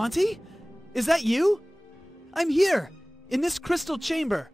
Auntie? Is that you? I'm here, in this crystal chamber.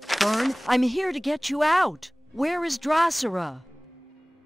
Fern, I'm here to get you out. Where is Drosera?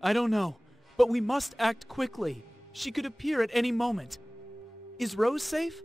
I don't know, but we must act quickly. She could appear at any moment. Is Rose safe?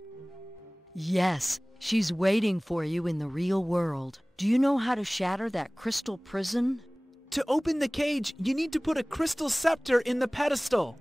Yes, she's waiting for you in the real world. Do you know how to shatter that crystal prison? To open the cage, you need to put a crystal scepter in the pedestal.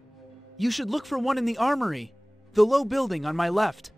You should look for one in the armory, the low building on my left.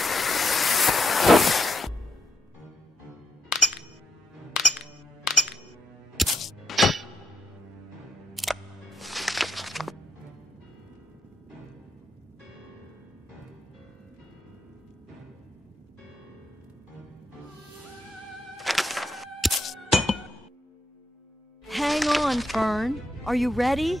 On, Fern. Are you ready?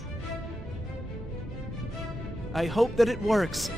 I hope that it works.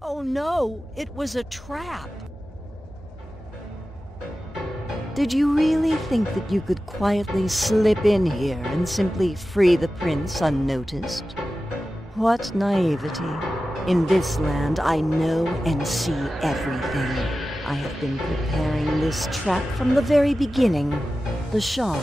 Oh no, it was a trap. Did you really think that you could quietly slip in here and simply free the prince unnoticed? What naivety. In this land, I know and see everything. I have been preparing this trap from the very beginning. The shard.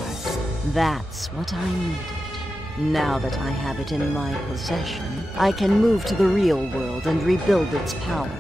That's what I needed. Now that I have it in my possession, I can move to the real world and rebuild its power.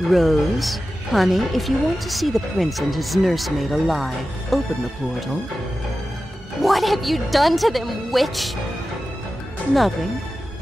Rose, honey, if you want to see the prince and his nursemaid alive, open the portal. What have you done to them, witch? Nothing.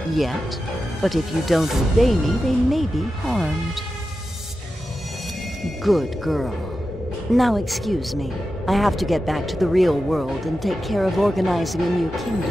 Yet. But if you don't obey me, they may be harmed. Good girl. Now excuse me. I have to get back to the real world and take care of organizing a new kingdom.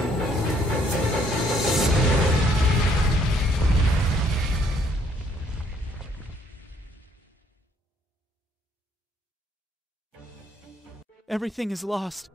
Everything is lost.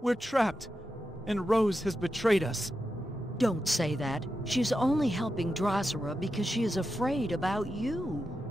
We're trapped, and Rose has betrayed us. Don't say that. She's only helping Drosera because she is afraid about you.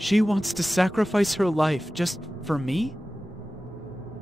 She wants to sacrifice her life just for me?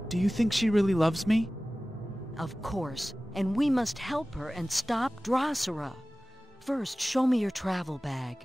Do you think she really loves me? Of course, and we must help her and stop Drosera. First, show me your travel bag.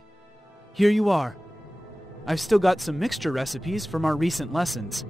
Here you are. I've still got some mixture recipes from our recent lessons.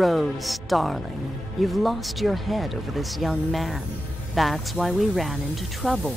Rose, darling, you've lost your head over this young man. That's why we ran into trouble.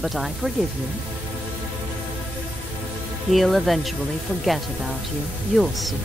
But I forgive you. He'll eventually forget about you. You'll see.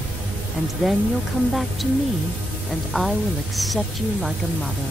And then you'll come back to me, and I will accept you like a mother.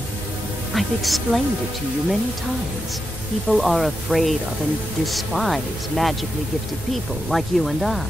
I've explained it to you many times. People are afraid of and despise magically gifted people like you and I.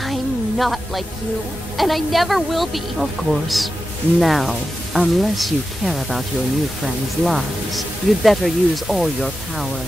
I'm not like you, and I never will be. Of course. Now, unless you care about your new friend's lives, you'd better use all your power.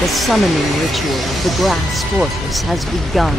The summoning ritual of the Grass Fortress has begun.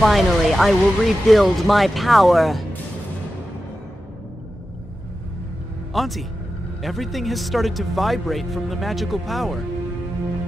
Finally, I will rebuild my power. Auntie, everything has started to vibrate from the magical power.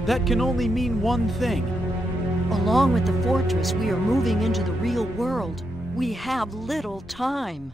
That can only mean one thing. Along with the fortress, we are moving into the real world. We have little time.